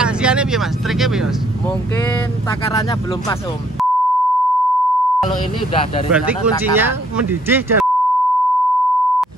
rahasianya piye Mas? Triknya piye Mas? Mungkin takarannya belum pas om. Kalau ini udah dari Berarti sana kuncinya takaran. mendidih dan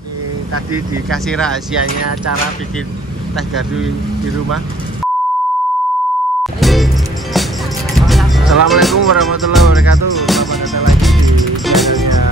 Ini tadi dikasih rahasianya cara bikin teh gardu di rumah. Assalamualaikum warahmatullahi wabarakatuh. Selamat datang lagi di channelnya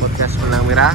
podcast Benang Merah.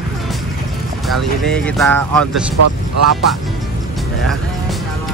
Kali ini kita on the spot lapak ya.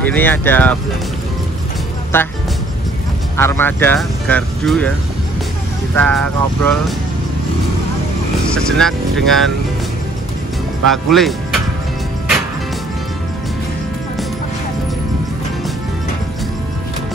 Ini ada teh armada gardu ya. Kita ngobrol sejenak dengan Pak Gule.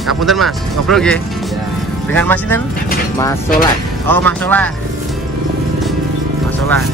Ngapunten Mas, ngobrol nggih. Ya. Dengan Mas Sinten? Mas Solat. Oh, Mas Solah. Mas Solah.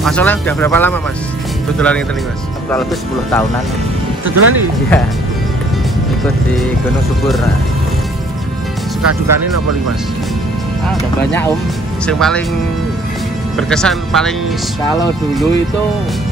Mas Solah udah berapa lama, Mas? Betulan itu nih, Mas. Kurang lebih 10 tahunan. Betulan nih. Iya. Ikut di Gunung Subur. Suka dukanya apa nih, Mas? Ah, udah banyak om. Yang paling berkesan paling Kalau dulu itu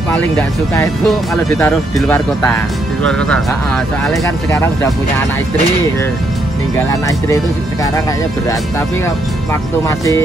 paling nggak suka itu kalau ditaruh di luar kota. di luar kota. Ah, ah, soalnya kan sekarang udah punya anak istri. Iya. Ninggal anak istri itu sekarang kayaknya berat. Tapi waktu masih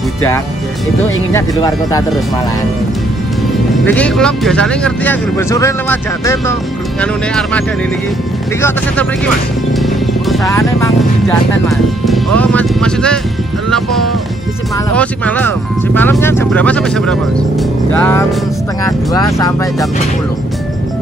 bujang Iya. itu inginnya di luar kota terus malah. Niki kula biasanya ngerti ya gerben sore lewat jate to nganune armada niki. Niki kok tersetel mriki, Mas? Perusahaannya emang di jantan mas. Oh, mas, maksudnya napa Isi malam. Oh, si malam. Si malamnya jam berapa sampai jam berapa, Mas? Jam setengah dua sampai jam 10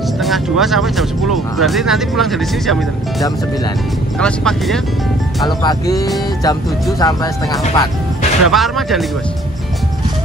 Setengah dua sampai jam 10 Ah. Berarti nanti pulang dari sini jam itu. jam 9 Kalau si paginya kalau pagi jam 7 sampai setengah 4 berapa armada nih, Mas?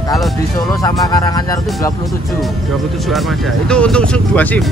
Kalau di Solo sama Karanganyar itu 27 27 armada. Itu untuk dua shift.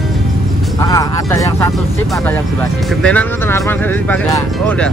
ah, ah, ada yang satu sip ada yang dua sip Gentenan kan armada dipakai. Enggak. Oh, udah.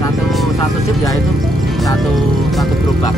satu satu sip ya itu satu satu gerobak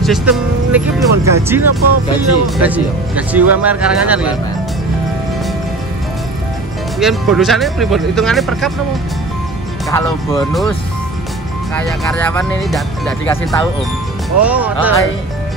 Sistem niki pripun gaji apa? Gaji, gaji. Gaji UMR Karanganyar ya. Yang bonusannya pripun? Hitungannya per kap napa? kalau bonus kayak karyawan ini tidak dikasih tahu om Oh, oh,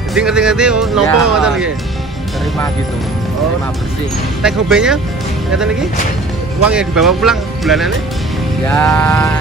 Jadi ngerti-ngerti oh, nopo Ya. ngoten iki. terima gitu Oh. terima bersih Take home-nya ngeten iki. Uang yang dibawa pulang bulanannya ya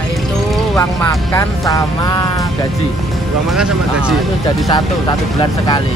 itu uang makan sama gaji uang makan sama gaji. Ah, itu jadi satu satu bulan sekali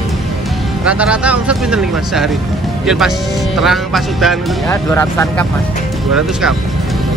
Rata-rata omset pinten nih Mas sehari? Yen pas Ini- terang pas udan ya 200an cup mas 200 kap.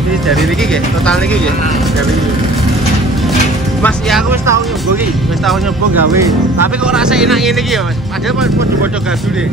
Jadi dari niki nggih, total niki nggih. Dari. Mas, ya aku wis tau nyoba iki, wis tau nyoba gawe. Tapi kok rasa enak ngene iki ya, Mas. Padahal pas podo gardu deh.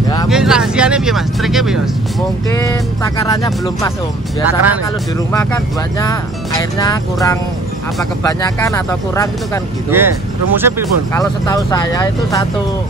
ya Ini mungkin, rahasianya piye, Mas? Triknya piye, Mas? mungkin takarannya belum pas om biasanya Takarannya? kalau di rumah kan buatnya airnya kurang apa kebanyakan atau kurang itu kan gitu Nggih, rumusnya pripun? kalau setahu saya itu satu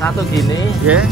satu gini Nggih.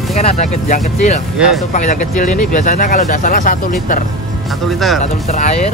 ini kan ada yang kecil Yeah. satu pak yang kecil ini biasanya kalau tidak salah satu liter 1 liter. satu liter air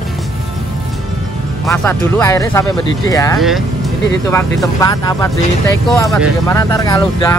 masak dulu airnya sampai mendidih ya Nggih. ini dituang di tempat apa di teko apa di Yeah. gimana ntar kalau udah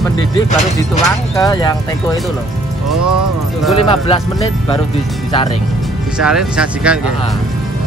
mendidih baru dituang ke yang teko itu loh Oh, tunggu 15 menit baru di- disaring Disaring disajikan nggih. Ah, ah.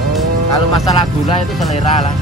Oh. kalau masalah gula itu selera lah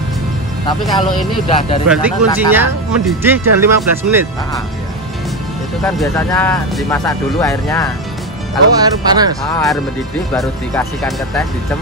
tapi kalau ini udah dari Berarti sana kuncinya takaran. mendidih dan 15 menit. Ah, ah. itu kan biasanya dimasak dulu airnya Oh, air panas. ah, air mendidih baru dikasihkan ke teh dicem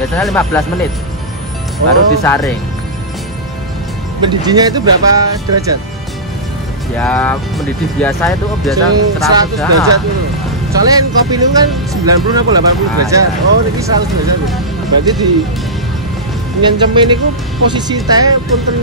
biasanya 15 menit baru Oh. disaring Mendidihnya itu berapa derajat? ya mendidih biasa itu oh, biasa Sing 100 100, ah. derajat itu. Soalnya kopi ini kan 90 atau 80 Ah, derajat. iya. Oh, ini 100 derajat. Berarti di nyenceme ini posisi teh punten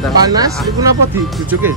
Sama- panas, ah. itu napa dibujuke?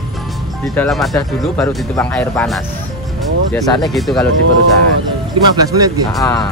di dalam wadah dulu baru dituang air panas Oh, biasanya gitu kalau di oh, perusahaan 15 menit gitu. Ah, ah.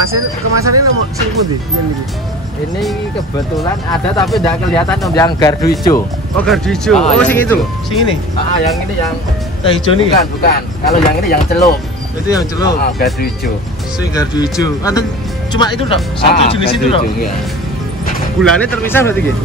Kemasan kemasan ini nomor sing pundi? Iki. ini kebetulan ada tapi tidak kelihatan om yang gardu hijau Oh, gardu hijau. Oh, Oh, yang sing itu. Sing ini. ah, yang ini yang Teh hijau nih. bukan bukan kalau yang ini yang celup Itu yang celup. Ah, gardu hijau Sing gardu hijau. Atau cuma itu dok? Satu Ah, jenis itu dok? iya. Gulanya terpisah berarti gitu?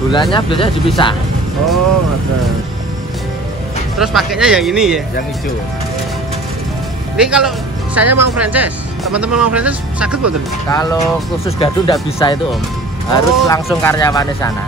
gulanya biasanya dipisah Oh, ada. Terus pakainya yang ini ya? yang hijau Ini kalau saya mau franchise, teman-teman mau franchise sakit betul? kalau khusus gardu tidak bisa itu om harus Oh. langsung karyawannya sana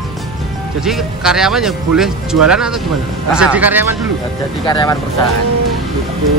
Jadi karyawan yang boleh jualan atau gimana? Harus Ah. jadi karyawan dulu? jadi karyawan perusahaan gitu.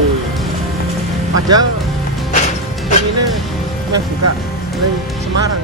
padahal ini meh buka di Semarang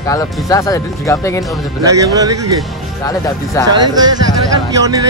Kalau bisa saya juga pengen om lagi sebenarnya. mulai itu gitu Soalnya tidak bisa. soalnya kayak sekarang kan pionir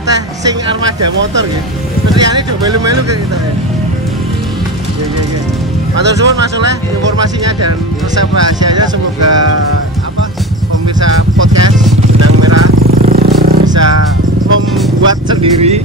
teh sing armada motor gitu terus ini udah melu-melu kayak gitu ya Iya, iya, iya. Matur suwun Mas informasinya dan resep rahasianya semoga apa pemirsa podcast benang merah bisa membuat sendiri.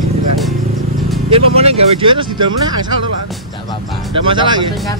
Ya pemone gawe dhewe terus di dalamnya angsal to, Pak. Tidak apa-apa. Nggak masalah, ya? kan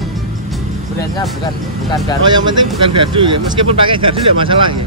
brandnya bukan bukan gardu. Oh yang penting bukan gardu ya, meskipun pakai gardu tidak masalah ya.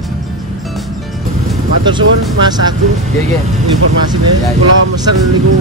Matur suwun Mas Agung Iya, iya. informasinya. Ya, ya. Kalau mesen niku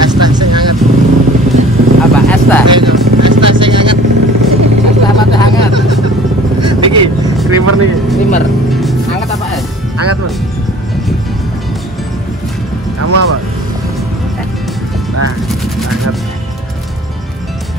es teh sing Kamu apa? Nah, hangat.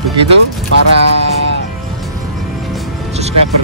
Begitu para subscriber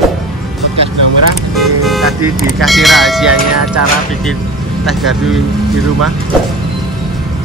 podcast Ini tadi dikasih rahasianya cara bikin teh gardu di rumah.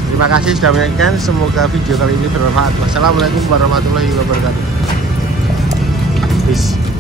Terima kasih sudah menyaksikan. Semoga video kali ini bermanfaat. Wassalamualaikum warahmatullahi wabarakatuh. Peace.